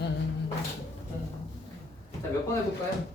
음, 자, 몇 번 해볼까요?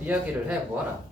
이야기를 해 뭐하라?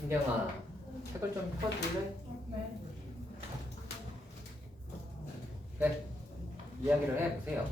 민경아, 책을 좀 펴줄래? 네. 네, 이야기를 해 보세요.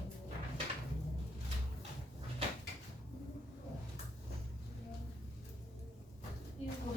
이거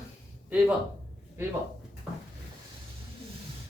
1번, 1번.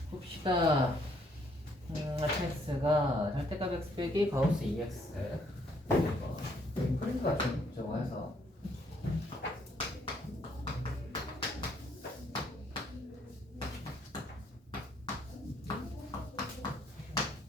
봅시다. 음, x가 절대값 x 빼기 가우스 2x. 이거 프린트가 좀 저거 해서.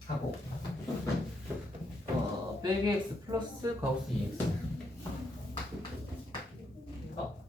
하고 어, 빼기 x 플러스 가우스 2x. 어,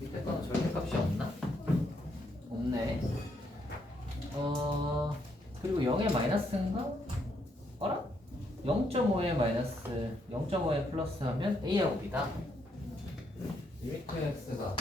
밑에 거는 절대값이 없나? 없네. 어 그리고 0의 마이너스인가? 어라? 0.5의 마이너스 0.5의 플러스 하면 A하고 B다. 리미트 X가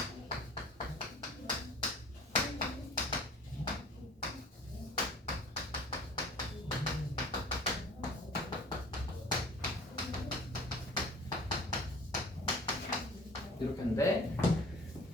이렇게인데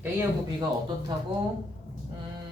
A하고 B가 어떻다고? 음...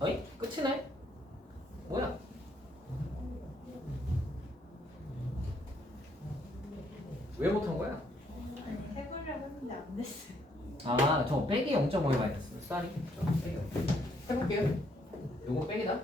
어이? 끝이네? 뭐야? 왜 못한 거야? 아니 해보려고 했는데 안 됐어요. 아, 저 빼기 0.5에 마이너스. 쌀이. 저 빼기 0. 해볼게요. 요거 빼기다.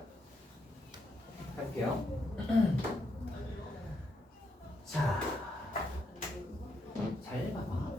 할게요. 자, 잘 봐봐.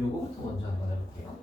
요거부터 먼저 한번 해볼게요.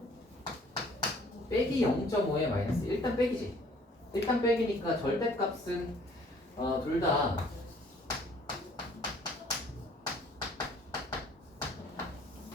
빼기 0.5에 마이너스. 일단 빼기지. 일단 빼기니까 절대값은 어, 둘 다.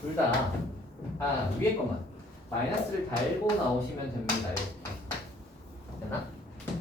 둘 다. 아 위에 것만. 마이너스를 달고 나오시면 됩니다 이렇게. 되나?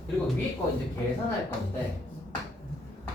그리고 위에 거 이제 계산할 건데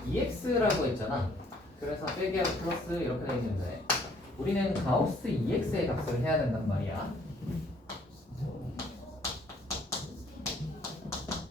EX라고 했잖아. 그래서 빼기하고 플러스 이렇게 되어 있는데 우리는 가우스 EX의 값을 해야 된단 말이야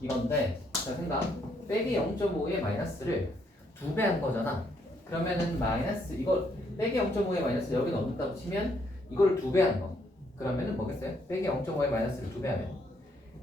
이건데 자 생각 빼기 0.5의 마이너스를 두 배 한 거잖아 그러면은 마이너스 이걸 빼기 0.5의 마이너스 여기 넣는다고 치면 이걸 두 배 한 거. 그러면은 뭐겠어요? 빼기 0.5의 마이너스를 두 배 하면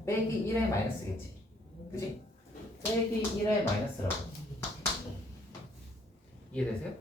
빼기 1의 마이너스겠지. 그지? 빼기 1의 마이너스라고. 이해되세요?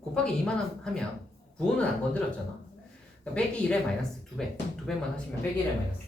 곱하기 2만 하면 부호는 안 건드렸잖아. 그러니까 빼기 1의 마이너스 두 배. 두 배만 하시면 빼기 1의 마이너스.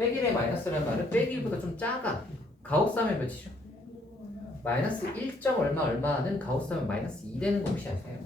빼기 1의 마이너스라는 말은 빼기 1보다 좀 작아. 가우스하면 몇이죠? 마이너스 1. 얼마 얼마는 가우스하면 마이너스 2 되는 거 혹시 아세요?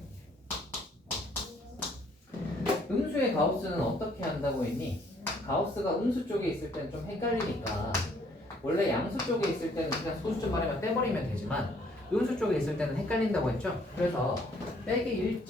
음수의 가우스는 어떻게 한다고 했니? 가우스가 음수 쪽에 있을 때는 좀 헷갈리니까 원래 양수 쪽에 있을 때는 그냥 소수점 말하면 떼버리면 되지만 음수 쪽에 있을 때는 헷갈린다고 했죠? 그래서 빼기 1.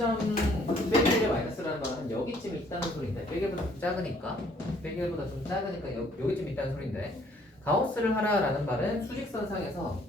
빼기 1의 마이너스라는 말은 여기쯤 있다는 소리인데 빼기보다 좀 작으니까 빼기보다 좀 작으니까 여, 여기쯤 있다는 소리인데 가우스를 하라라는 말은 수직선상에서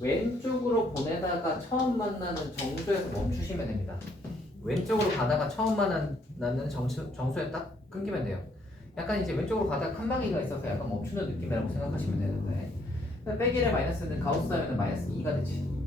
왼쪽으로 보내다가 처음 만나는 정수에서 멈추시면 됩니다. 왼쪽으로 가다가 처음 만나는 정수, 정수에 딱 끊기면 돼요. 약간 이제 왼쪽으로 가다가 칸막이가 있어서 약간 멈추는 느낌이라고 생각하시면 되는데 빼기의 마이너스는 가우스 하면 마이너스 2가 되지.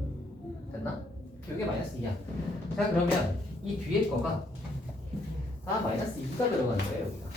됐나? 이게 마이너스 2야. 자 그러면 이 뒤에 거가 다 마이너스 2가 들어가는 거예요 여기가.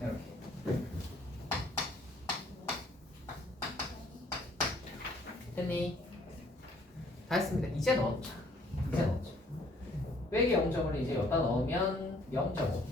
이렇게. 됐니? 다 했습니다. 이제 넣었죠. 이제 넣었죠. 빼기 0점을 이제 여기다 넣으면 0.5.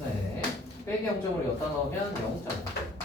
네. 빼기 0점을 여기다 넣으면 0.5.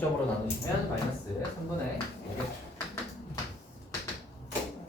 0점으로 나누시면 마이너스 3분의 5겠죠.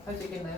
할수 있겠나요?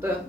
또요?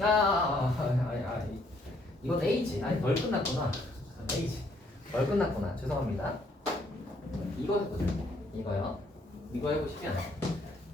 아, 아, 아, 아, 아, 이- 이건 A지. 아니, 덜 끝났구나. A지. 덜 끝났구나. 죄송합니다. 이거 해보자. 이거요. 이거 해보시면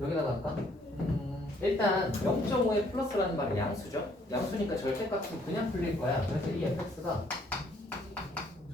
여기다가 할까? 음, 일단 0.5의 플러스라는 말은 양수죠. 양수니까 절대값은 그냥 풀릴 거야. 그래서 이 fx가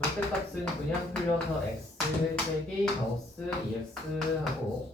절대값은 그냥 풀려서 x 빼기 가우스 2x하고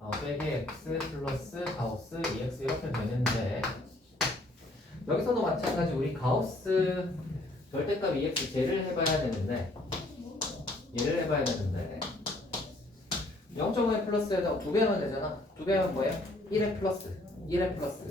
어, 빼기 x 플러스 가우스 2x 이렇게 되는데 여기서도 마찬가지 우리 가우스 절대값 2x 제를 해봐야 되는데 얘를 해봐야 되는데 0.5의 플러스에다 두배 하면 되잖아 두배 하면 뭐예요? 1의 플러스 1의 플러스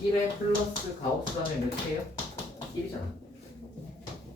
1의 플러스 가우스 하면 몇이에요? 1이잖아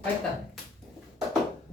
일단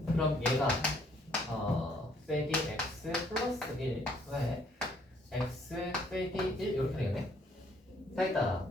그럼 얘가 어, 빼기 x 플러스 1 왜 x 빼기 1 이렇게 되겠네 다 있다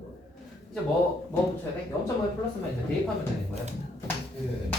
이제 뭐, 뭐 붙여야 돼? 0.5의 플러스면 이제 대입하면 되는 거예요 그,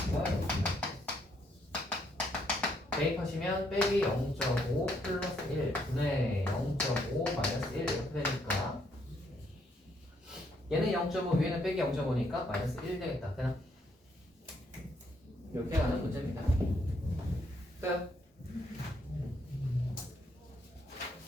대입하시면 빼기 0.5 플러스 1 분의 0.5 마이너스 1 이렇게 되니까 얘는 0.5 위에는 빼기 0.5니까 마이너스 1 되겠다. 그냥 이렇게 가는 문제입니다. 끝.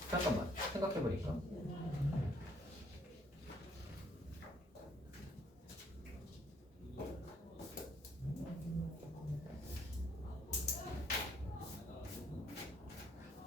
잠깐만. 생각해보니까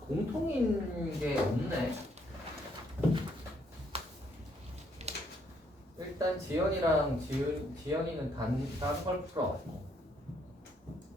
공통인 게 없네. 일단 지연이랑 지은, 지연이는 단, 딴걸 풀어.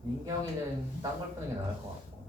민경이는 딴 걸 푸는 게 나을 것 같고.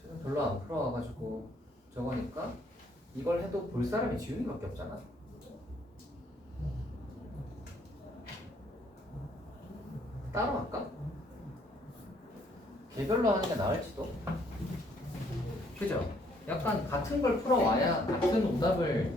지금 별로 안 풀어와가지고 저거니까 이걸 해도 볼 사람이 지훈이밖에 없잖아. 따로 할까? 개별로 하는 게 나을지도. 그죠? 약간 같은 걸 풀어와야 같은 오답을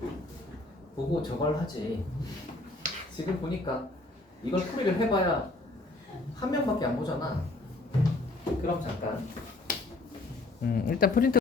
보고 저걸 하지. 지금 보니까 이걸 풀이를 해봐야 한 명밖에 안 보잖아. 그럼 잠깐. 음, 일단 프린트